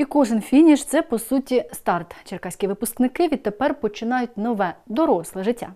І кожен фініш це по суті старт. Черкаські випускники відтепер починають нове доросле життя.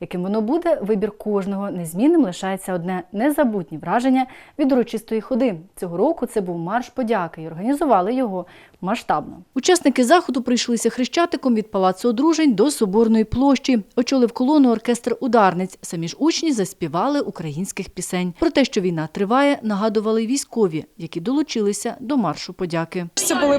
Яким воно буде, вибір кожного незмінним лишається одне незабутні враження від урочистої ходи. Цього року це був марш подяки і організували його масштабно. Учасники заходу прийшлися хрещатиком від палацу одружень до соборної площі. Очолив колону оркестр ударниць. Самі ж учні заспівали українських пісень. Про те, що війна триває, нагадували військові, які долучилися до маршу подяки. Це були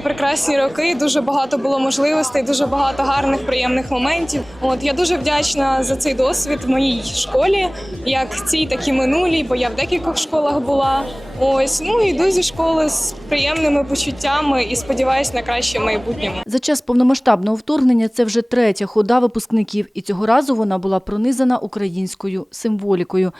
прекрасні роки. Дуже багато було можливостей, дуже багато гарних, приємних моментів. От я дуже вдячна за цей досвід в моїй школі, як цій, так і минулій, бо я в декількох школах була. Ось ну йду зі школи з приємними почуттями і сподіваюся на краще в майбутньому. За час повномасштабного вторгнення це вже третя хода випускників, і цього разу вона була пронизана українською символікою.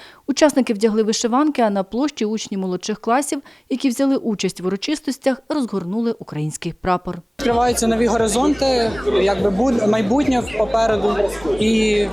Учасники вдягли вишиванки, а на площі учні молодших класів, які взяли участь в урочистостях, розгорнули український прапор. Відкриваються нові горизонти, якби майбутнє попереду і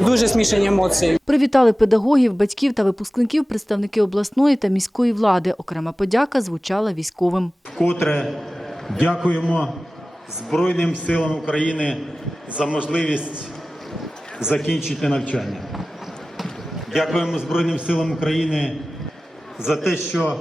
дуже смішані емоції. Привітали педагогів, батьків та випускників представники обласної та міської влади. Окрема подяка звучала військовим. Вкотре дякуємо Збройним силам України за можливість закінчити навчання. Дякуємо Збройним силам України за те, що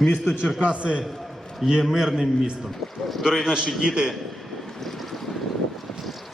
місто Черкаси є мирним містом. Дорогі наші діти,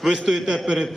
ви стоїте перед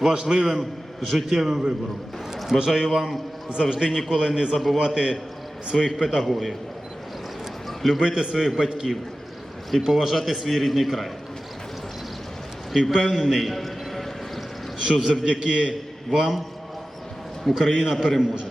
важливим життєвим вибором. Бажаю вам завжди ніколи не забувати своїх педагогів любити своїх батьків і поважати свій рідний край. І впевнений, що завдяки вам Україна переможе.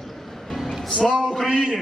Слава Україні!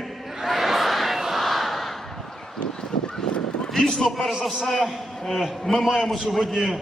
Дійсно, перш за все, е, ми маємо сьогодні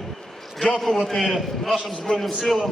дякувати нашим Збройним силам,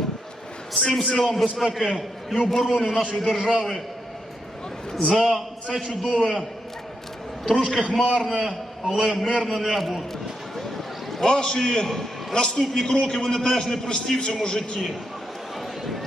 всім силам безпеки і оборони нашої держави за це чудове, трошки хмарне, але мирне небо. Ваші наступні кроки вони теж непрості в цьому житті.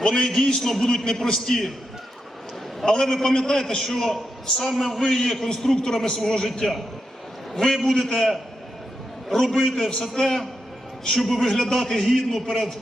Вони дійсно будуть непрості. Але ви пам'ятаєте, що саме ви є конструкторами свого життя. Ви будете робити все те, щоб виглядати гідно перед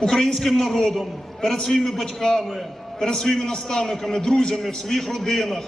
українським народом, перед своїми батьками, перед своїми наставниками, друзями, в своїх родинах.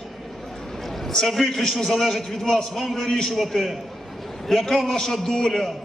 Це виключно залежить від вас. Вам вирішувати, яка ваша доля,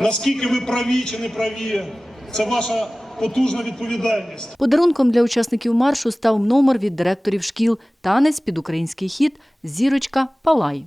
наскільки ви праві чи не праві. Це ваша потужна відповідальність. Подарунком для учасників маршу став номер від директорів шкіл танець під український хіт Зірочка Палай.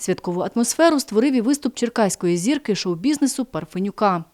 Святкову атмосферу створив і виступ черкаської зірки шоу-бізнесу Парфенюка.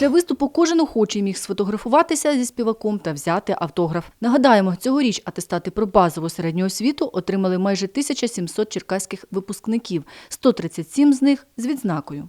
Після виступу кожен охочий міг сфотографуватися зі співаком та взяти автограф. Нагадаємо, цьогоріч атестати про базову середню освіту отримали майже 1700 черкаських випускників, 137 з них з відзнакою.